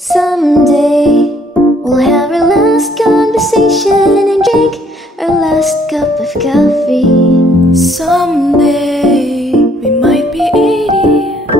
Someday we'll have our last conversation and drink our last cup of coffee. Someday we might be 80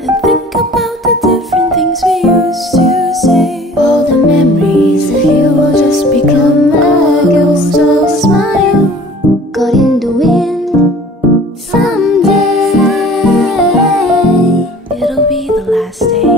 and think about the different things we used to say. All the memories of you will just become a ghost of a smile caught in the wind. Someday It'll be the last day.